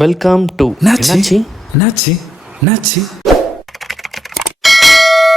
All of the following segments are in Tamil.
வெல்கம் டு என்னாச்சு? என்னாச்சு? என்னாச்சு?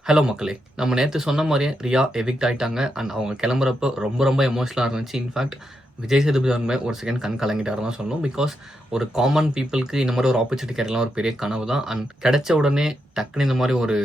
ஹலோ மக்களே நம்ம நேற்று சொன்ன மாதிரியே ரியா எவிக்ட் ஆயிட்டாங்க. அண்ட் அவங்க கிளம்புறப்போ ரொம்ப ரொம்ப எமோஷனலாக இருந்துச்சு. இன்ஃபேக்ட் விஜய் சேதுபதி அவருமே ஒரு செகண்ட் கண் கலங்கிட்டாரு தான் சொல்லணும். பிகாஸ் ஒரு காமன் பீப்புளுக்கு இந்த மாதிரி ஒரு ஆப்பர்ச்சுனிட்டி கிடைக்கலாம் ஒரு பெரிய கனவு தான் அண்ட் கிடைச்ச உடனே டக்குன்னு இந்த மாதிரி ஒரு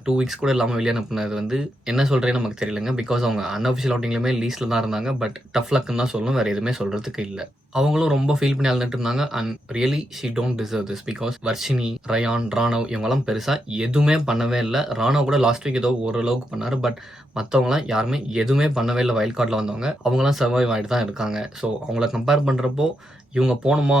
டூ வீக்ஸ் கூட இல்லாமல் வெளியே அனுப்புனது வந்து என்ன சொல்கிறேன்னு நமக்கு தெரியலங்க. பிகாஸ் அவங்க அன்அஃபிஷியல் அவுட்டிங்லையுமே லீஸ்ட்டில் தான் இருந்தாங்க. பட் டஃப் லக்குன்னு தான் சொல்லணும். வேறு எதுவுமே சொல்கிறதுக்கு இல்லை. அவங்களும் ரொம்ப ஃபீல் பண்ணி அழுந்துட்டு இருந்தாங்க. And really she don't deserve this because Varshini Rayan Ranav இவங்கெல்லாம் பெருசாக எதுவுமே பண்ணவே இல்லை. ராணவ் கூட லாஸ்ட் வீக் ஏதோ ஓரளவுக்கு பண்ணார். பட் மற்றவங்களாம் யாருமே எதுவுமே பண்ணவே இல்லை. வைல்ட் கார்டில் வந்தவங்க. அவங்களாம் சர்வைவ் ஆகிட்டு தான் இருக்காங்க. ஸோ அவங்கள கம்பேர் பண்ணுறப்போ இவங்க போகணுமா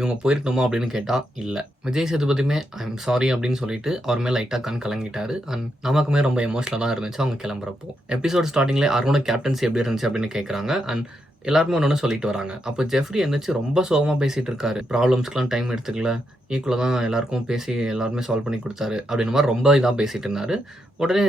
இவங்க போயிருக்கணுமா? அப்படின்னு கேட்டால் இல்லை. விஜய் சேதுபதியுமே ஐம் சாரி அப்படின்னு சொல்லிட்டு அவர் மேலே லைட்டாக கண் கலங்கிட்டாரு. அண்ட் நமக்குமே ரொம்ப எமோஷனலாக தான் இருந்துச்சு அவங்க கிளம்புறப்போ. எபிசோட் ஸ்டார்டிங்ல அருணோட கேப்டன்சி எப்படி இருந்துச்சு அப்படின்னு கேட்குறாங்க அண்ட் எல்லாருமே ஒன்று சொல்லிட்டு வராங்க. அப்போ ஜெஃப்ரி எந்திரிச்சு ரொம்ப சோகமாக பேசிட்டு இருக்காரு. ப்ராப்ளம்ஸ்க்குலாம் டைம் எடுத்துக்கல. ஈக்குவலாக தான் எல்லாருக்கும் பேசி எல்லாருமே சால்வ் பண்ணி கொடுத்தாரு. அப்படின்ற மாதிரி ரொம்ப இதாக பேசிட்டு இருந்தார். உடனே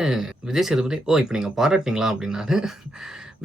விஜய் சேதுபதி ஓ இப்போ நீங்கள் பாராட்டிங்களா அப்படின்னாரு.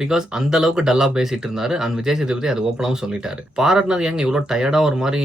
பிகாஸ் அந்த அளவுக்கு டல்லாக பேசிட்டு இருந்தாரு. அண்ட் விஜய் சேதுபதி அது ஓப்பனாகவும் சொல்லிட்டாரு. பாராட்டினது ஏங்க இவ்வளோ டயர்டாக ஒரு மாதிரி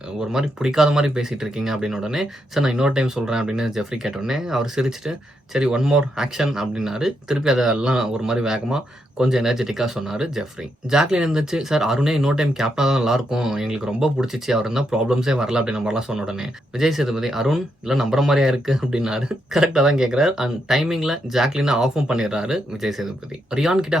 ஒரு மாதிரி பிடிக்காத மாதிரி பேசிட்டு இருக்கீங்க அப்படின்னு உடனே சார் நான் இன்னொரு டைம் சொல்கிறேன் அப்படின்னு ஜெஃப்ரி கேட்டோடனே அவர் சிரிச்சிட்டு சரி ஒன் மோர் ஆக்ஷன் அப்படின்னாரு. திருப்பி அதெல்லாம் ஒரு மாதிரி வேகமாக கொஞ்சம் எனர்ஜெட்டிக்காக சொன்னார் ஜெஃப்ரி ஜாக்லின் இருந்துச்சு சார் அருணே இன்னொரு டைம் கேப்டனாக தான் நல்லாயிருக்கும் எங்களுக்கு ரொம்ப பிடிச்சிச்சு. அவர் இருந்தால் ப்ராப்ளம்ஸே வரல அப்படின்ற மாதிரிலாம் சொன்ன உடனே விஜய் சேதுபதி அருண் இல்லை நம்புற மாதிரியா இருக்கு அப்படின்னாரு. கரெக்டாக தான் கேட்குறாரு அண்ட் டைமிங்கில் ஜாக்லினை ஆஃபும் பண்ணிடுறாரு விஜய் சேதுபதி. ரியான் கிட்ட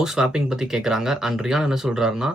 ஹவுஸ் ஸ்வாப்பிங் பற்றி கேட்குறாங்க அண்ட் ரியான் என்ன சொல்கிறாருன்னா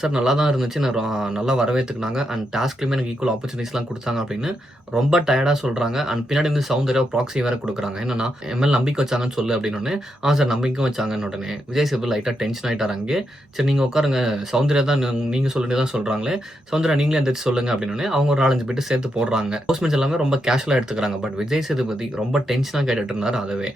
சார் நல்லா தான் இருந்துச்சு. நான் நல்லா வரவேற்றுக்கினாங்க. அண்ட் டாஸ்க்லையுமே எனக்கு ஈக்குவல் ஆப்பர்ச்சுனிட்டிஸ்லாம் கொடுத்தாங்க அப்படின்னு ரொம்ப டயர்டாக சொல்கிறாங்க அண்ட் பின்னாடி வந்து சௌந்தர்யா ப்ராக்ஸி வேற கொடுக்குறாங்க. என்னன்னா எம்எல் நம்பிக்கை வச்சாங்கன்னு சொல்லு அப்படின்னு ஆ சார் நம்பிக்கை வச்சாங்கன்னு உடனே விஜய் சேது லைட்டாக டென்ஷன் ஆயிட்டாரு அங்கே சரி நீங்கள் உட்காருங்க. சௌந்தர்யா தான் நீங்கள் சொல்லிட்டு தான் சொல்கிறாங்களே சௌந்தர்யா நீங்களே எந்திரிச்சு சொல்லுங்க அப்படின்னு அவங்க ஒரு நாலஞ்சு பேட்டு சேர்த்து போடுறாங்க. ஹவுஸ்மேட்ஸ் எல்லாமே ரொம்ப கேஷுவலாக எடுத்துக்கிறாங்க. பட் விஜய் சேதுபதி ரொம்ப டென்ஷனாக கேட்டுட்டு இருந்தாரு. அதுவே.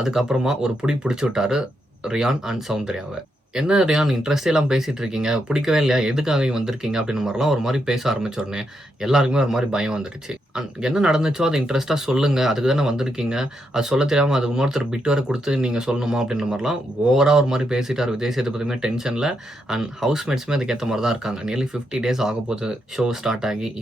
அதுக்கப்புறமா ஒரு புடி பிடிச்சி விட்டாரு. ரியான் அண்ட் சௌந்தர்யாவை. என்ன ரியான் இன்ட்ரெஸ்ட் எல்லாம் பேசிட்டு இருக்கீங்க பிடிக்கவே இல்லையா? எதுக்காக இங்க வந்திருக்கீங்க? அப்படின்னு மாதிரிலாம் ஒரு மாதிரி பேச ஆரம்பிச்ச உடனே எல்லாருக்குமே ஒரு மாதிரி பயம் வந்துடுச்சு அண்ட் என்ன நடந்துச்சோ அதை இன்ட்ரெஸ்ட்டாக சொல்லுங்க. அதுக்கு தானே வந்திருக்கீங்க. அது சொல்ல தெரியாமல் அது இன்னொருத்தர் பிட் வர கொடுத்து நீங்கள் சொல்லணுமா? அப்படின்ற மாதிரிலாம் ஓவராக ஒரு மாதிரி பேசிட்டார் விஜய் சேதுபதியுமே டென்ஷனில் அண்ட் ஹவுஸ்மேட்ஸுமே அதுக்கேற்ற மாதிரி தான் இருக்காங்க. நியர்லி ஃபிஃப்டி டேஸ் ஆக போகுது. ஷோ ஸ்டார்ட் ஆகி.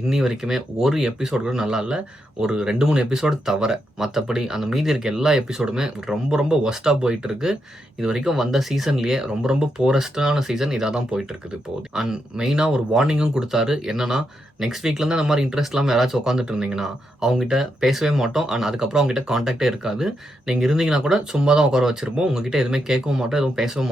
இன்னி வரைக்குமே ஒரு எபிசோடு கூட நல்லா இல்லை. ஒரு ரெண்டு மூணு எபிசோடு தவிர மற்றபடி அந்த மீதி இருக்க எல்லா எபிசோடுமே ரொம்ப ரொம்ப ஒஸ்ட்டாக போயிட்டு இருக்கு இது வரைக்கும் வந்த சீசன்லேயே ரொம்ப ரொம்ப ரொம்ப போரஸ்டான சீசன் இதாக தான் போயிட்டு இருக்குது இப்போது அண்ட் மெயினாக ஒரு வார்னிங்கும் கொடுத்தாரு. என்னன்னா நெக்ஸ்ட் வீக்லேருந்து அந்த மாதிரி இன்ட்ரெஸ்ட் இல்லாமல் யாராச்சும் உட்காந்துட்டு இருந்தீங்கன்னா அவங்ககிட்ட பேசவே மாட்டோம். அண்ட் அதுக்கப்புறம் அவங்ககிட்ட காண்டாக்டே இருக்காது. நீங்கள் இருந்தீங்கன்னா கூட சும்மா தான் உட்கார வச்சிருப்போம். உங்ககிட்ட எதுவுமே கேட்கவும் மாட்டோம். எதுவும் பேசவும்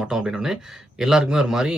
மாட்டோம் அப்படின்னு எல்லாருக்குமே ஒரு மாதிரி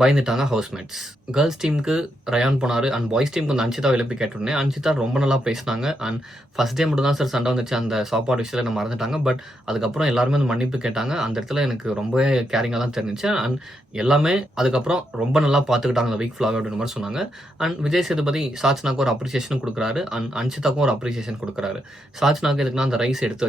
பயந்துட்டாங்க ஹவுஸ்மேட்ஸ் கேர்ள்ஸ் டீமுக்கு ரயான் போனார். அண்ட் பாய்ஸ் டீமுக்கு வந்து அன்சிதா எழுப்பி கேட்டோடனே அன்சிதா ரொம்ப நல்லா பேசினாங்க. அண்ட் ஃபஸ்ட் டே மட்டும் தான் சார் சண்டை வந்துச்சு அந்த சாப்பாடு விஷயத்தில். நான் மறந்துட்டாங்க. பட் அதுக்கப்புறம் எல்லாருமே வந்து மன்னிப்பு கேட்டாங்க. அந்த இடத்துல எனக்கு ரொம்பவே கேரிங்காக தான் தெரிஞ்சிச்சு அண்ட் எல்லாமே அதுக்கப்புறம் ரொம்ப நல்லா பார்த்துக்கிட்டாங்க வீக் ஃபுல்லாகவே அப்படின்ற மாதிரி சொன்னாங்க. அண்ட் விஜய் சேதுபதி சாச்சனாக்கு ஒரு அப்ரிசியேஷன் கொடுக்குறாரு. அண்ட் அன்சிதாக்கும் ஒரு அப்ரிசியேஷன் கொடுக்குறாரு. சாச்சனாக்கு எதுக்குன்னா அந்த ரைஸ் எடுத்து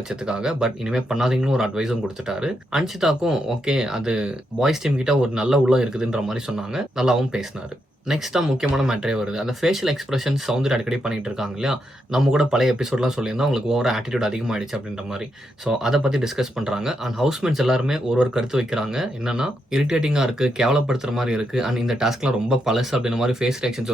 வச்சதுக்காக. பட் இனிமேல் பண்ணாதீங்கன்னு ஒரு அட்வைஸும் கொடுத்துட்டாரு. அன்சிதாக்கும் ஓகே அது பாய்ஸ் டீம் கிட்ட ஒரு நல்ல உள்ளம் இருக்குதுன்ற மாதிரி சொன்னாங்க. நல்லாவும் பேசினாரு. நெக்ஸ்ட்டாக முக்கியமான மேட்டரே வருது. அந்த ஃபேஷியல் எக்ஸ்பிரஷன் சவுந்தர் அடிக்கடி பண்ணிட்டு இருக்காங்க இல்லையா? நம்ம கூட பழைய எபிசோட்லாம் சொல்லியிருந்தோம் அவங்களுக்கு ஓவர ஆட்டிடியூட் அதிகமாகிடுச்சு அப்படின்ற மாதிரி. ஸோ அதை பற்றி டிஸ்கஸ் பண்ணுறாங்க அண்ட் ஹவுஸ்மேட்ஸ் எல்லாருமே ஒரு ஒரு கருத்து வைக்கிறாங்க. என்னன்னா இரிட்டேட்டிங்காக இருக்குது கேவலப்படுத்துகிற மாதிரி இருக்குது அண்ட் இந்த டாஸ்க்லாம் ரொம்ப பழசு அப்படின்ற மாதிரி ஃபேஸ் ரியாக்ஷன்ஸ்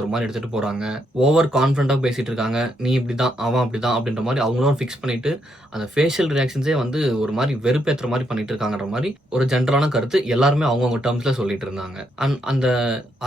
ஒரு மாதிரி எடுத்துகிட்டு போகிறாங்க ஓவர் கான்ஃபிடண்ட்டாக பேசிட்டு இருக்காங்க. நீ இப்படி தான் அவன் அப்படி தான் அப்படின்ற மாதிரி அவங்களும் ஃபிக்ஸ் பண்ணிட்டு அந்த ஃபேஷியல் ரியாக்ஷன்ஸே வந்து ஒரு மாதிரி வெறுப்பேற்றுற மாதிரி பண்ணிட்டு இருக்காங்கன்ற மாதிரி ஒரு ஜென்ரலான கருத்து எல்லாருமே அவங்கவுங்க டேர்ம்ஸில் சொல்லிட்டு இருந்தாங்க. அண்ட் அந்த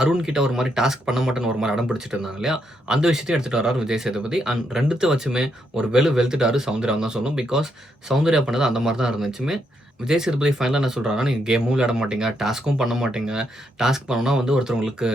அருண் கிட்ட ஒரு மாதிரி டாஸ்க் பண்ண மாட்டேன்னு ஒரு மாதிரி அடம் பிடிச்சிட்டு இருந்தாங்க இல்லையா? அந்த விஷயத்தையும் எடுத்துகிட்டு வராரு விஜய் சேதுபதி. அண்ட் ரெண்டுத்து வச்சுமே ஒரு வெளு வெளுத்துட்டாரு சௌந்தர்யா தான் சொல்லணும். பிகாஸ் சௌந்தர்யா பண்ணது அந்த மாதிரி தான் இருந்துச்சுமே. விஜய் சேதுபதி ஃபைனலாக என்ன சொல்கிறாங்கன்னா நீங்கள் கேமும் விளையாட மாட்டீங்க டாஸ்க்கும் பண்ண மாட்டீங்க. டாஸ்க் பண்ணோன்னா வந்து ஒருத்தர் உங்களுக்கு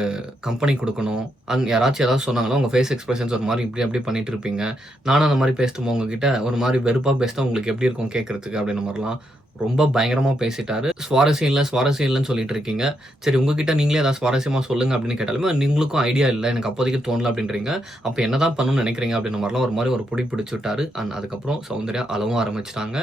கம்பெனி கொடுக்கணும். அங்கே யாராச்சும் ஏதாவது சொன்னாங்களோ உங்கள் ஃபேஸ் எக்ஸ்பிரஷன்ஸ் ஒரு மாதிரி இப்படி அப்படி பண்ணிட்டு இருப்பீங்க. நானும் அந்த மாதிரி பேசிட்டு உங்ககிட்ட? ஒரு மாதிரி வெறுப்பாக பேசினா உங்களுக்கு எப்படி இருக்கும் கேட்கறதுக்கு அப்படின்ற மாதிரிலாம் ரொம்ப பயங்கரமாக பேசிட்டாரு. சுவாரஸ்யம் இல்லை சுவாரஸ்யம் இல்லைன்னு சொல்லிட்டு இருக்கீங்க. சரி உங்ககிட்ட நீங்களே ஏதாவது சுவாரஸ்யமாக சொல்லுங்க அப்படின்னு கேட்டாலுமே நீங்களுக்கும் ஐடியா இல்லை எனக்கு அப்போதைக்கு தோணல அப்படின்றீங்க. அப்போ என்னதான் பண்ணணும்னு நினைக்கிறீங்க அப்படின்ற மாதிரிலாம் ஒரு மாதிரி ஒரு பிடி பிடிச்சி விட்டாரு. அண்ட் அதுக்கப்புறம் சௌந்தர்யா அளவும் ஆரம்பிச்சிட்டாங்க.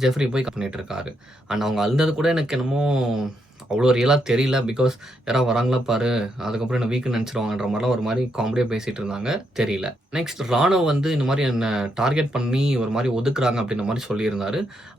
ஜெஃப்ரி போய் பண்ணிட்டு இருக்காரு. அண்ட் அவங்க அழுந்தது கூட எனக்கு என்னமோ அவ்வளோ ரியலாக தெரியல பிகாஸ் யாராவது வராங்களா பாரு அதுக்கப்புறம் என்ன வீக் நினச்சிருவாங்கன்ற மாதிரிலாம் ஒரு மாதிரி காமெடியாக பேசிகிட்டு இருந்தாங்க தெரியல. நெக்ஸ்ட் ராணுவ வந்து இந்த மாதிரி என்னை டார்கெட் பண்ணி ஒரு மாதிரி ஒதுக்குறாங்க அப்படின்ற மாதிரி சொல்லியிருந்தாரு.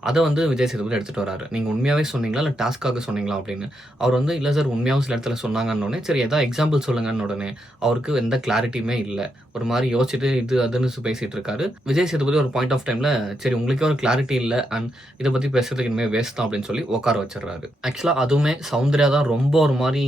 அதை வந்து விஜய் சேதுபதி எடுத்துகிட்டு வராரு. நீங்கள் உண்மையாகவே சொன்னீங்களா இல்லை டாஸ்க்காக சொன்னீங்களா அப்படின்னு? அவர் வந்து இல்லை சார் உண்மையாகவும் சில இடத்துல சொன்னாங்கன்னு உடனே சரி ஏதாவது எக்ஸாம்பிள் சொல்லுங்கன்னு உடனே அவருக்கு எந்த கிளாரிட்டியுமே இல்லை. ஒரு மாதிரி யோசிச்சுட்டு இது அதுன்னு பேசிகிட்டு இருக்காரு. விஜய் சேதுபதி ஒரு பாயிண்ட் ஆஃப் டைம்ல சரி உங்களுக்கே ஒரு கிளாரிட்டி இல்லை அண்ட் இதை பற்றி பேசுறதுக்கு இனிமேல் வேஸ்ட் தான் அப்படின்னு சொல்லி உட்கார வச்சிடுறாரு. ஆக்சுவலா அதுவுமே சௌந்தர்யா தான் ரொம்ப ஒரு மாதிரி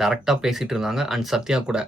டைரக்டா பேசிகிட்டு இருந்தாங்க. அண்ட் சத்யா கூட.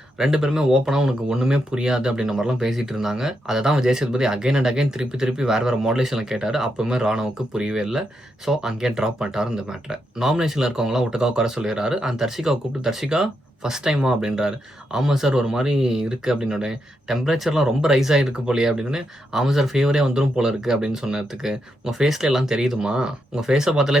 ரெண்டு பேருமே ஓப்பனாக உனக்கு ஒன்றுமே புரியாது அப்படின்ற மாதிரிலாம் பேசிகிட்டு இருந்தாங்க. அதை தான் Vijay Sethupathi again and again திருப்பி திருப்பி வேறு வேறு மாடலேஷனில் கேட்டார். அப்போவுமே ராணுவுக்கு புரியவே இல்லை. ஸோ அங்கேயே ட்ராப் பண்ணிட்டார் இந்த மேட்ரை நாமினேஷனில் இருக்கவங்களாம் ஒட்டுக்கா உட்கார சொல்லிடுறாரு. அந்த தர்ஷிகாவை கூப்பிட்டு தர்ஷிகா ஃபஸ்ட் டைமா அப்படின்றாரு. ஆமாம் சார் ஒரு மாதிரி இருக்குது அப்படின்னோட டெம்பரேச்சர்லாம் ரொம்ப ரைஸ் ஆகிருக்கு போலயே அப்படின்னு ஆமாம் சார் ஃபீவரே வந்துடும் போல இருக்குது அப்படின்னு சொன்னதுக்கு உங்கள் ஃபேஸில் எல்லாம் தெரியுதுமா? உங்கள் ஃபேஸை பார்த்தாலே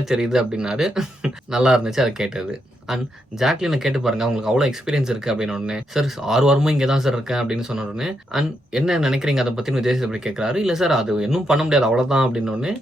தெரியுது அப்படின்னாரு. நல்லா இருந்துச்சு அதை கேட்டது. அண்ட் ஜாக்லினை கேட்டு பாருங்க அவங்களுக்கு அவ்வளோ எக்ஸ்பீரியன்ஸ் இருக்கு அப்படின்னு உடனே சார் ஆறு வாரமும் இங்கே தான் சார் இருக்கேன் அப்படின்னு சொன்ன உடனே அண்ட் என்ன நினைக்கிறீங்க அதை பற்றி விஜய் சேதுபதி கேட்குறாரு இல்லை சார் அது இன்னும் பண்ண முடியாது அவ்வளோதான் அப்படின்னு உடனே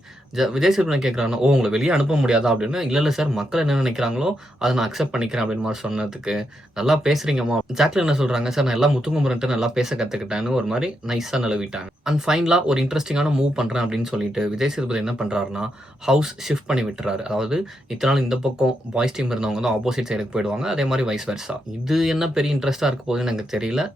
விஜய் சேதுபதி கேட்குறாங்க ஓ உங்களை வெளியே அனுப்ப முடியாதா? அப்படின்னு இல்லை இல்லை சார் மக்கள் என்ன நினைக்கிறாங்களோ அதை நான் அக்செப்ட் பண்ணிக்கிறேன் அப்படின்னு மாதிரி சொன்னதுக்கு நல்லா பேசுறீங்கம்மா. ஜாக்லின் என்ன சொல்கிறாங்க சார் நான் எல்லாம் முத்துக்குமரன்ட்டு நல்லா பேச கற்றுக்கிட்டேன்னு ஒரு மாதிரி நைஸாக நிலவிட்டாங்க அண்ட் ஃபைனலாக ஒரு இன்ட்ரெஸ்டிங்கான மூவ் பண்ணுறேன் அப்படின்னு சொல்லிட்டு விஜய் சேதுபதி என்ன பண்ணுறாருன்னா ஹவுஸ் ஷிஃப்ட் பண்ணி விட்டுறாரு. அதாவது இத்தனை நாள் இந்த பக்கம் பாய்ஸ் டீம் இருந்தவங்க தான் ஆப்போசிட் சைடுக்கு போயிடுவாங்க அதே மாதிரி வைஸ் வெர்ஸா இது என்ன பெரிய இன்ட்ரெஸ்ட்டாக இருக்க போகுதுன்னு எனக்கு தெரியல.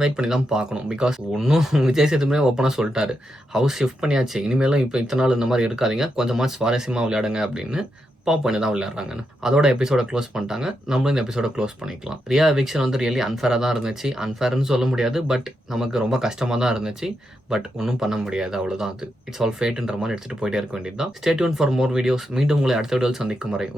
வெயிட் பண்ணி தான் பார்க்கணும். பிகாஸ் ஒன்றும் விஜய் சேதுமே ஓப்பனாக சொல்லிட்டாரு. ஹவுஸ் ஷிஃப்ட் பண்ணியாச்சு. இனிமேலும் இப்போ இத்தனை நாள் இந்த மாதிரி இருக்காதீங்க. கொஞ்சமாக சுவாரஸ்யமாக விளையாடுங்க அப்படின்னு பாப் பண்ணி தான் விளையாடுறாங்கன்னு. அதோட எபிசோட க்ளோஸ் பண்ணிட்டாங்க. நம்மளும் இந்த எபிசோட க்ளோஸ் பண்ணிக்கலாம். ரியா எவிக்ஷன் வந்து ரியலி அன்ஃபேராக தான் இருந்துச்சு. அன்ஃபேர்னு சொல்ல முடியாது. பட் நமக்கு ரொம்ப கஷ்டமாக தான் இருந்துச்சு. பட் ஒன்றும் பண்ண முடியாது. அவ்வளோதான் அது. இட்ஸ் ஆல் ஃபேட்ன்ற மாதிரி எடுத்துகிட்டு போயிட்டே இருக்க வேண்டியது தான் ஸ்டேட்யூன் ஃபார் மோர் வீடியோஸ் மீண்டும் உங்களை அடுத்த வீடியோவில் சந்திக்கும் வரை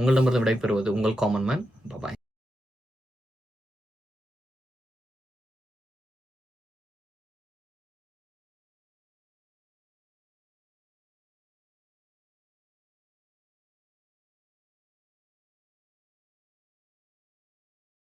உங்களிடமிருந்து விடைபெறுவது உங்கள் காமன் மேன் பாய்